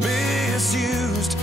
misused.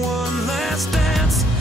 one last dance.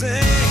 sing